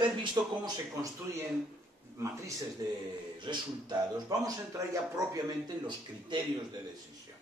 haber visto cómo se construyen matrices de resultados, vamos a entrar ya propiamente en los criterios de decisión.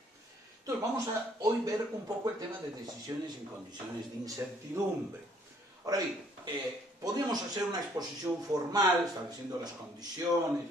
Entonces, vamos a hoy ver un poco el tema de decisiones en condiciones de incertidumbre. Ahora bien, eh, podríamos hacer una exposición formal, estableciendo las condiciones,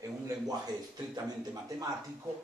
en un lenguaje estrictamente matemático,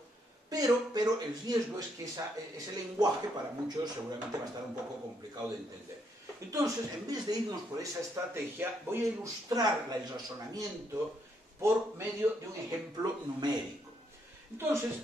pero, pero el riesgo es que ese lenguaje para muchos seguramente va a estar un poco complicado de entender. Entonces, en vez de irnos por esa estrategia, voy a ilustrar el razonamiento por medio de un ejemplo numérico. Entonces,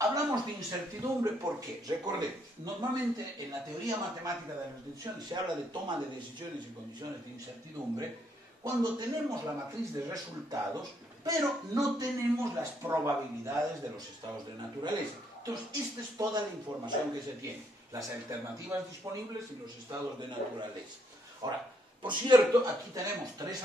hablamos de incertidumbre porque, recordemos, normalmente en la teoría matemática de las decisiones se habla de toma de decisiones en condiciones de incertidumbre cuando tenemos la matriz de resultados, pero no tenemos las probabilidades de los estados de naturaleza. Entonces, esta es toda la información que se tiene las alternativas disponibles y los estados de naturaleza. Ahora, por cierto, aquí tenemos tres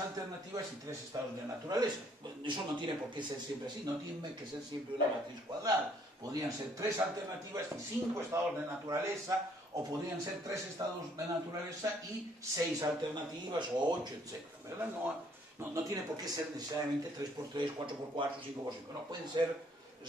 alternativas y tres estados de naturaleza. Eso no tiene por qué ser siempre así, no tiene que ser siempre una matriz cuadrada. Podrían ser tres alternativas y cinco estados de naturaleza, o podrían ser tres estados de naturaleza y seis alternativas, o ocho, etc. ¿verdad? No, no, tiene por qué ser necesariamente 3 por 3, 4 por 4, 5 por 5. No, pueden ser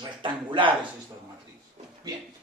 rectangulares estas matrices. Bien,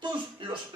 entonces,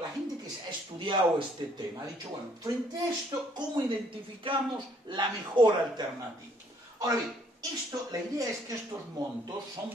la gente que ha estudiado este tema ha dicho, bueno, frente a esto, ¿cómo identificamos la mejor alternativa? Ahora bien, esto, la idea es que estos montos son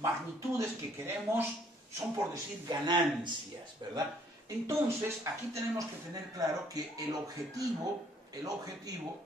magnitudes que queremos, son por decir ganancias, ¿verdad? Entonces, aquí tenemos que tener claro que el objetivo, el objetivo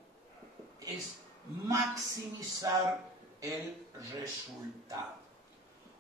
es maximizar el resultado.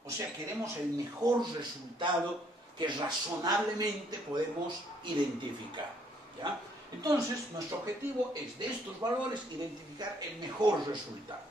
O sea, queremos el mejor resultado que razonablemente podemos identificar. ¿ya? Entonces, nuestro objetivo es de estos valores identificar el mejor resultado.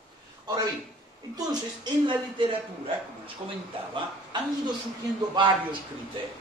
Ahora bien, entonces, en la literatura, como les comentaba, han ido surgiendo varios criterios.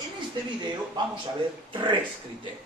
En este video vamos a ver tres criterios.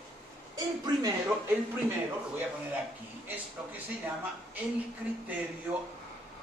El primero, el primero, lo voy a poner aquí, es lo que se llama el criterio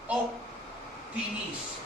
optimista.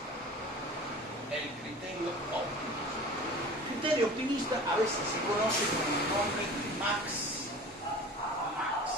El criterio optimista optimista a veces se conoce con el nombre de Max. Max.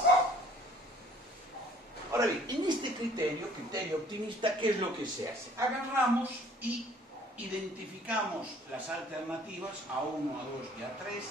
Ahora bien, en este criterio, criterio optimista, ¿qué es lo que se hace? Agarramos y identificamos las alternativas a 1, a 2 y a 3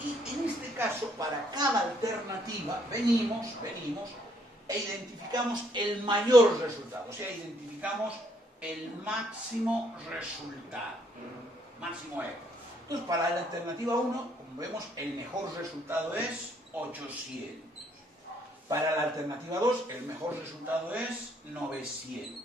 y en este caso para cada alternativa venimos, venimos e identificamos el mayor resultado, o sea, identificamos el máximo resultado máximo E. Entonces, para la alternativa 1, como vemos, el mejor resultado es 800. Para la alternativa 2, el mejor resultado es 900.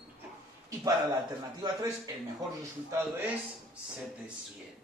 Y para la alternativa 3, el mejor resultado es 700.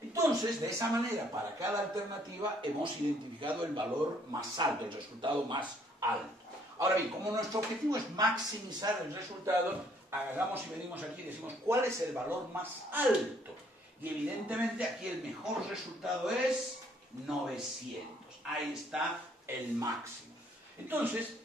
Entonces, de esa manera, para cada alternativa hemos identificado el valor más alto, el resultado más alto. Ahora bien, como nuestro objetivo es maximizar el resultado, agarramos y venimos aquí y decimos cuál es el valor más alto. Y evidentemente aquí el mejor resultado es 900. Ahí está el máximo. Entonces,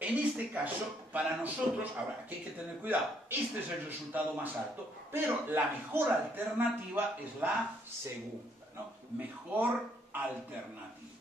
en este caso, para nosotros, ahora, aquí hay que tener cuidado, este es el resultado más alto, pero la mejor alternativa es la segunda, ¿no? Mejor alternativa.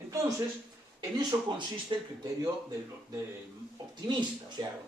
Entonces, en eso consiste el criterio del, optimista, o sea,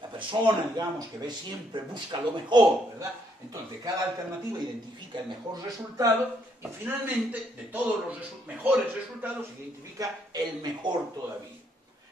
la persona, digamos, que ve siempre, busca lo mejor, ¿verdad? Entonces, cada alternativa identifica el mejor resultado y finalmente, de todos los mejores resultados, identifica el mejor todavía.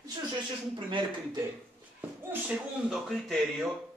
Entonces, ese es un primer criterio. Un segundo criterio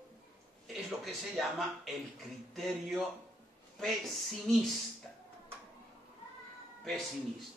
es lo que se llama el criterio pesimista. Pesimista.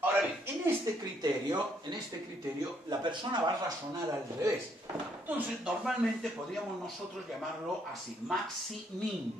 Ahora bien, en este criterio, en este criterio, la persona va a razonar al revés. Entonces, normalmente podríamos nosotros llamarlo así, maxi-min.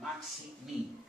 Maxi-min.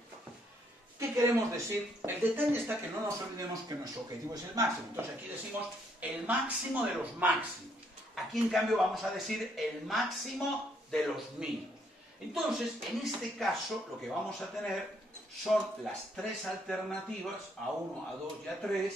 ¿Qué queremos decir? El detalle está que no nos olvidemos que nuestro objetivo es el máximo. Entonces aquí decimos el máximo de los máximos. Aquí en cambio vamos a decir el máximo de los mínimos. Entonces, en este caso, lo que vamos a tener son las tres alternativas, A1, A2 y A3,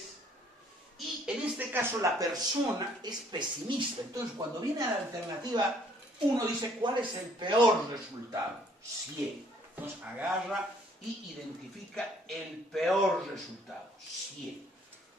y en este caso la persona es pesimista. Entonces, cuando viene a la alternativa, uno dice, ¿cuál es el peor resultado? 100. Entonces, agarra y identifica el peor resultado, 100.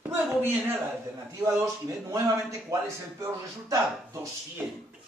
Luego viene a la alternativa 2 y ve nuevamente cuál es el peor resultado, 200.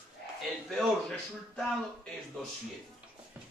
El peor resultado es 200.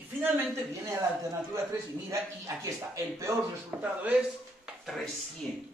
Finalmente viene a la alternativa 3 y mira, y aquí está, el peor resultado es 300.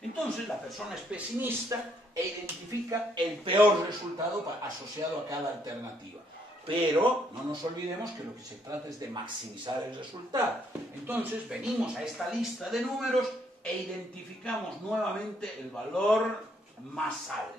Entonces la persona es pesimista e identifica el peor resultado asociado a cada alternativa. Pero no nos olvidemos que lo que se trata es de maximizar el resultado. Entonces venimos a esta lista de números e identificamos nuevamente el valor más alto.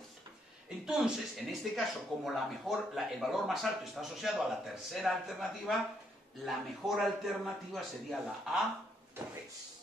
Entonces, en este caso, como la mejor, el valor más alto está asociado a la tercera alternativa, la mejor alternativa sería la A3.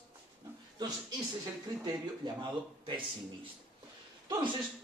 Entonces, ese es el criterio llamado pesimista. Entonces,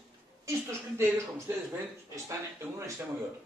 estos criterios, como ustedes ven, están en un extremo y otro.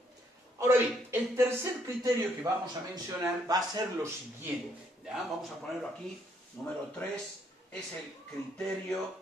Ahora bien, el tercer criterio que vamos a mencionar va a ser lo siguiente. ¿ya? Vamos a ponerlo aquí, número 3, es el criterio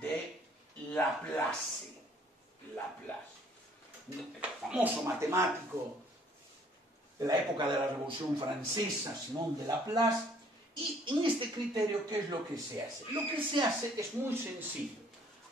de Laplace. Laplace. Famoso matemático de la época de la Revolución Francesa, Simón de Laplace. Y en este criterio, ¿qué es lo que se hace? Lo que se hace es muy sencillo.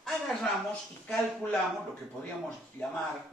Agarramos y calculamos lo que podríamos llamar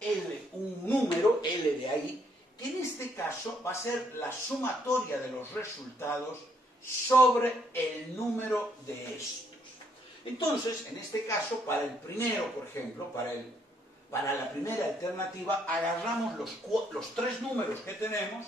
L, un número, L de ahí, que en este caso va a ser la sumatoria de los resultados sobre el número de estos. Entonces, en este caso, para el primero, por ejemplo, para, el, para la primera alternativa, agarramos los, los tres números que tenemos,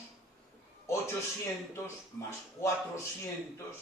800 más 400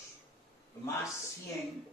más 100,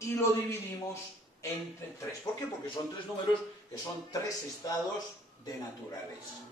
y lo dividimos entre 3. ¿Por qué? Porque son tres números que son tres estados de naturaleza.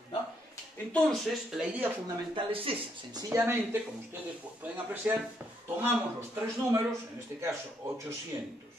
Entonces, la idea fundamental es esa. Sencillamente, como ustedes pueden apreciar, tomamos los tres números, en este caso 800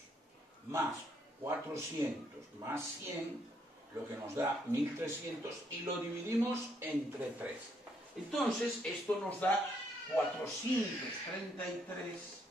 más 400 más 100, lo que nos da 1300, y lo dividimos entre 3. Entonces, esto nos da 433,3.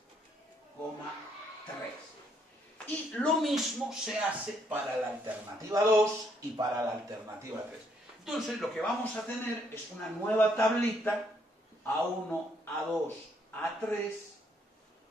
Y lo mismo se hace para la alternativa 2 y para la alternativa 3. Entonces lo que vamos a tener es una nueva tablita A1, A2, A3,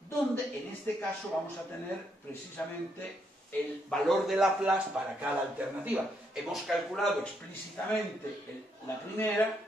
donde en este caso vamos a tener precisamente el valor de Laplace para cada alternativa. Hemos calculado explícitamente la primera,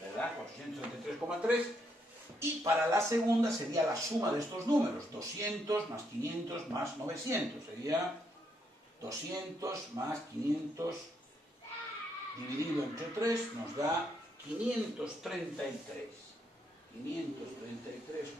¿verdad? 433,3, y para la segunda sería la suma de estos números, 200 más 500 más 900, sería 200 más 500 dividido entre 3 nos da 533. 533,3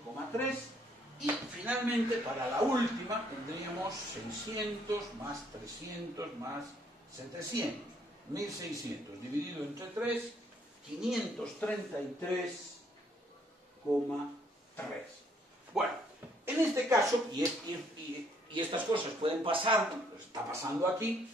y finalmente para la última tendríamos 600 más 300 más 700. 1600 dividido entre 3, 533,3. Bueno, en este caso, y, estas cosas pueden pasar, está pasando aquí,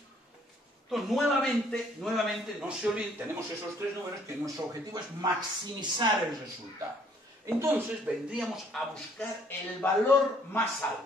entonces, nuevamente, nuevamente, no se olviden, tenemos esos tres números que nuestro objetivo es maximizar el resultado. Entonces, vendríamos a buscar el valor más alto.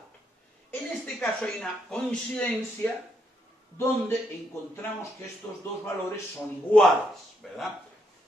En este caso hay una coincidencia donde encontramos que estos dos valores son iguales, ¿verdad?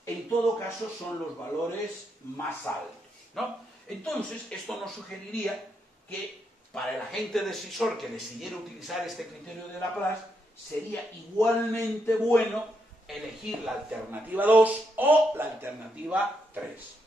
En todo caso son los valores más altos, ¿no? Entonces, esto nos sugeriría que para el agente decisor que decidiera utilizar este criterio de Laplace, sería igualmente bueno elegir la alternativa 2 o la alternativa 3.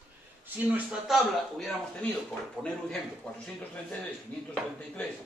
Si nuestra tabla hubiéramos tenido, por poner un ejemplo, 433, 533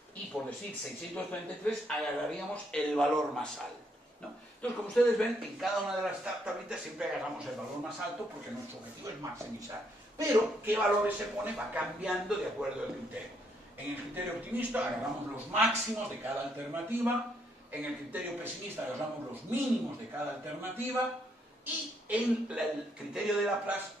y por decir 633, agarraríamos el valor más alto. Entonces, como ustedes ven, en cada una de las tablitas siempre agarramos el valor más alto porque nuestro objetivo es maximizar. Pero, ¿qué valores se pone? Va cambiando de acuerdo al criterio. En el criterio optimista agarramos los máximos de cada alternativa, en el criterio pesimista agarramos los mínimos de cada alternativa y en el criterio de Laplace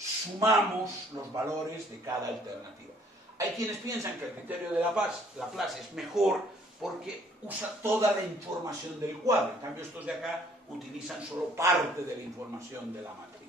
sumamos los valores de cada alternativa. Hay quienes piensan que el criterio de Laplace, Laplace es mejor porque usa toda la información del cuadro. En cambio, estos de acá utilizan solo parte de la información de la matriz.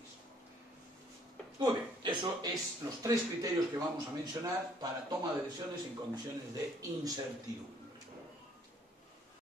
Muy bien, eso es los tres criterios que vamos a mencionar para toma de decisiones en condiciones de incertidumbre.